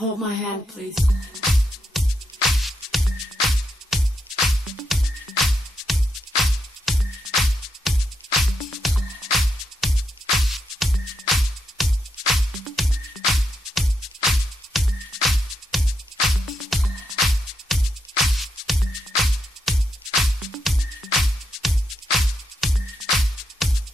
Hold my hand, please.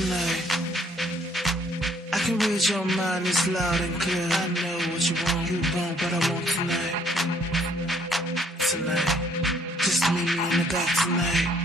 Tonight, I can read your mind, it's loud and clear. I know what you want, you want what I want tonight. Tonight, just meet me in the back tonight.